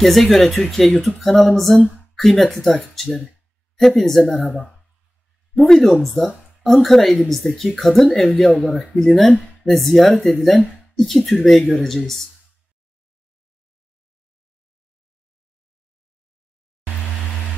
Geze Göre Türkiye YouTube kanalımızın kıymetli takipçileri. Hepinize merhaba. Bu videomuzda Ankara ilimizdeki kadın evliya olarak bilinen ve ziyaret edilen iki türbeyi göreceğiz.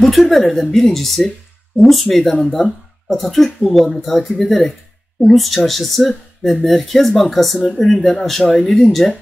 Bu türbelerden birincisi Ulus Meydanı'ndan Atatürk Bulvarı'nı takip ederek Ulus Çarşısı ve Merkez Bankası'nın önünden aşağı inilince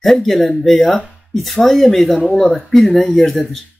her gelen veya itfaiye meydanı olarak bilinen yerdedir.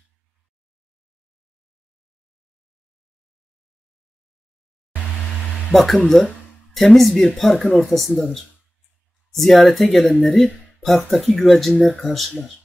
Bakımlı, temiz bir parkın ortasındadır. Ziyarete gelenleri parktaki güvercinler karşılar.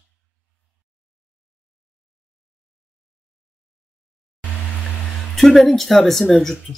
Türbenin kitabesi mevcuttur.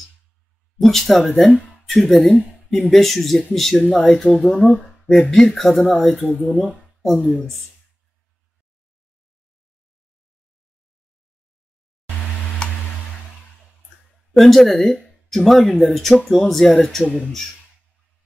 Bu kitabeden türbenin 1570 yılına ait olduğunu ve bir kadına ait olduğunu anlıyoruz. Önceleri cuma günleri çok yoğun ziyaretçi olurmuş.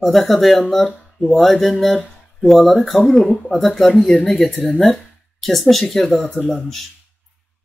Adak adayanlar, dua edenler, duaları kabul olup adaklarını yerine getirenler kesme şeker dağıtırlarmış.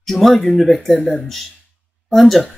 Cuma gününü beklerlermiş. Ancak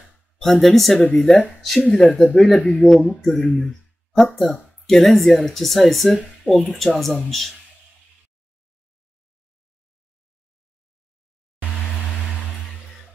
pandemi sebebiyle şimdilerde böyle bir yoğunluk görülmüyor. Hatta gelen ziyaretçi sayısı oldukça azalmış.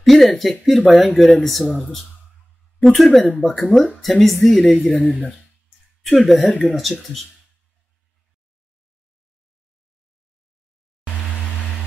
Bir erkek bir bayan görevlisi vardır. Bu türbenin bakımı temizliği ile ilgilenirler. Türbe her gün açıktır.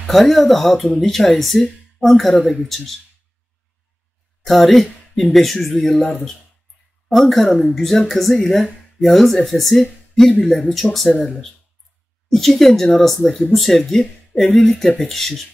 Kariyada Hatun'un hikayesi Ankara'da geçer. Tarih 1500'lü yıllardır. Ankara'nın güzel kızı ile Yağız Efes'i birbirlerini çok severler. İki gencin arasındaki bu sevgi evlilikle pekişir.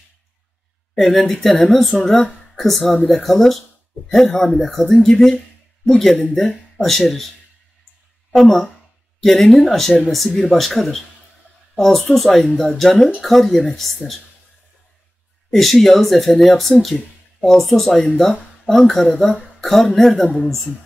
Evlendikten hemen sonra kız hamile kalır her hamile kadın gibi bu gelin de aşerir. Ama gelinin aşermesi bir başkadır. Ağustos ayında canı kar yemek ister. Eşi Yağız Efe ne yapsın ki Ağustos ayında Ankara'da kar nereden bulunsun?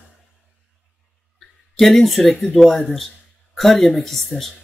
Gelin sürekli dua eder. Kar yemek ister.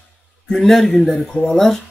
Günler günleri kovalar.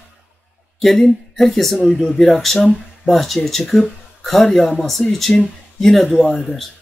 Gelin herkesin uyduğu bir akşam bahçeye çıkıp kar yağması için yine dua eder.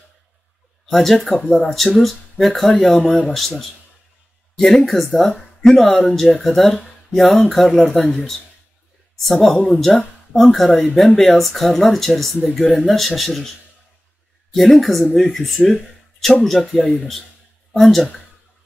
Hacet kapıları açılır ve kar yağmaya başlar. Gelin kız da gün ağarıncaya kadar yağan karlardan yer. Sabah olunca Ankara'yı bembeyaz karlar içerisinde görenler şaşırır. Gelin kızın öyküsü çabucak yayılır. Ancak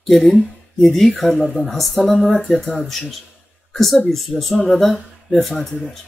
gelin yediği karlardan hastalanarak yatağa düşer. Kısa bir süre sonra da vefat eder.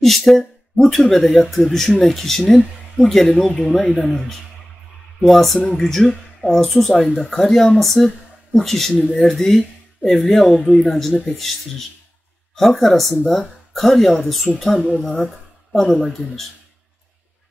İşte bu türbede yattığı düşünülen kişinin bu gelin olduğuna inanılır. Duasının gücü Ağustos ayında kar yağması bu kişinin erdiği evliya olduğu inancını pekiştirir. Halk arasında kar yağdı sultan olarak anıla gelir.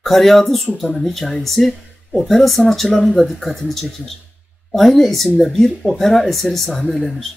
Kar yağdı sultanın hikayesi opera sanatçılarının da dikkatini çeker. Aynı isimle bir opera eseri sahnelenir.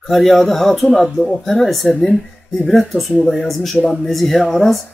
Kar yağdı Hatun adlı opera eserinin librettosunu da yazmış olan Nezihe Araz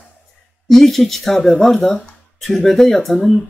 İyi ki kitabe var da türbede yatanın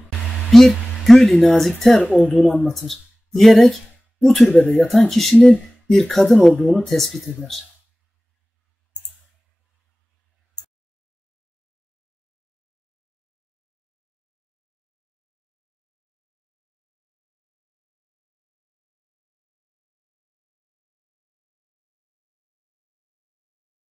bir gül nazikter olduğunu anlatır diyerek bu türbede yatan kişinin bir kadın olduğunu tespit eder.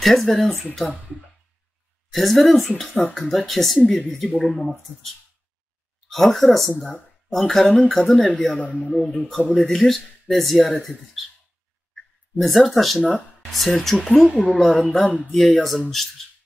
Tezveren Sultan Tezveren Sultan hakkında kesin bir bilgi bulunmamaktadır. Halk arasında Ankara'nın kadın evliyalarından olduğu kabul edilir ve ziyaret edilir. Mezar taşına Selçuklu ulularından diye yazılmıştır.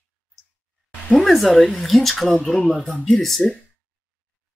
Bu mezarı ilginç kılan durumlardan birisi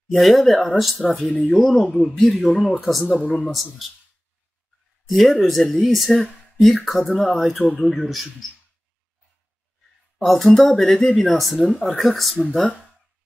yaya ve araç trafiğinin yoğun olduğu bir yolun ortasında bulunmasıdır. Diğer özelliği ise bir kadına ait olduğu görüşüdür. Altındağ Belediye binasının arka kısmında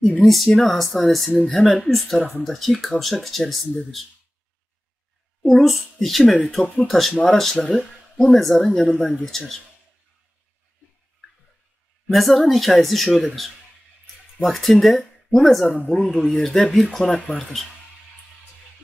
İbn Sina Hastanesi'nin hemen üst tarafındaki kavşak içerisindedir. Ulus dikim evi toplu taşıma araçları bu mezarın yanından geçer. Mezarın hikayesi şöyledir. Vaktinde bu mezarın bulunduğu yerde bir konak vardır.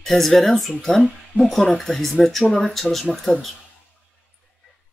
Tezveren Sultan bu konakta hizmetçi olarak çalışmaktadır.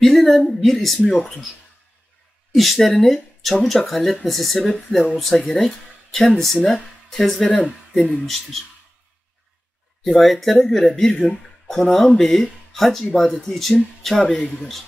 Bilinen bir ismi yoktur. İşlerini çabucak halletmesi sebeple olsa gerek kendisine tezveren denilmiştir. Rivayetlere göre bir gün konağın beyi hac ibadeti için Kabe'ye gider.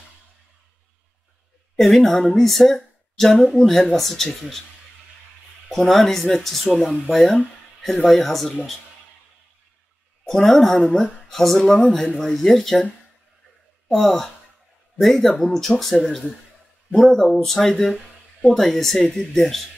Evin hanımı ise canı un helvası çeker. Konağın hizmetçisi olan bayan helvayı hazırlar. Konağın hanımı hazırlanan helvayı yerken ah bey de bunu çok severdi. Burada olsaydı o da yeseydi der.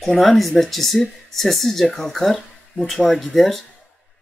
Konağın hizmetçisi sessizce kalkar, mutfağa gider,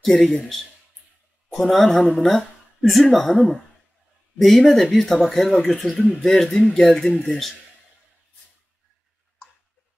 geri gelir. Konağın hanımına üzülme hanımı. Beyime de bir tabak helva götürdüm, verdim, geldim der.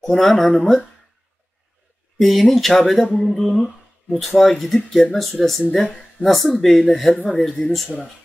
Konağın hanımı beyinin Kabe'de bulunduğunu, mutfağa gidip gelme süresinde nasıl beyine helva verdiğini sorar.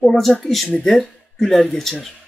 Olacak iş mi der, güler geçer.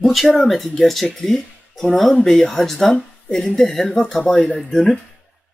Bu kerametin gerçekliği konağın beyi hacdan elinde helva tabağıyla dönüp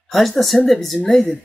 hacda sen de bizimleydin.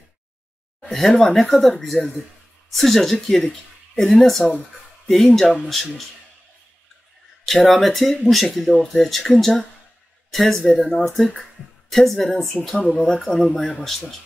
Helva ne kadar güzeldi. Sıcacık yedik. Eline sağlık deyince anlaşılır. Kerameti bu şekilde ortaya çıkınca tez veren artık tez veren sultan olarak anılmaya başlar.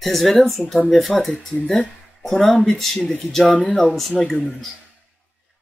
Tez veren sultan vefat ettiğinde konağın bitişiğindeki caminin avlusuna gömülür.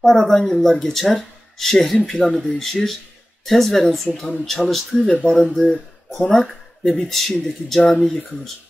Aradan yıllar geçer, şehrin planı değişir, tez veren sultanın çalıştığı ve barındığı konak ve bitişiğindeki cami yıkılır.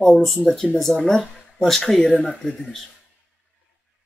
Avlusundaki mezarlar başka yere nakledilir.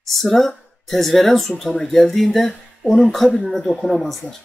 Sıra tezveren sultana geldiğinde onun kabrine dokunamazlar.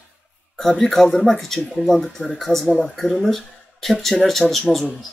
Kabri kaldırmak için kullandıkları kazmalar kırılır, kepçeler çalışmaz olur.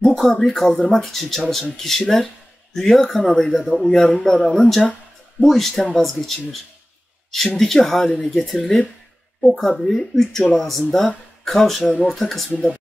Bu kabri kaldırmak için çalışan kişiler rüya kanalıyla da uyarılar alınca bu işten vazgeçilir. Şimdiki haline getirilip o kabri üç yol ağzında kavşağın orta kısmında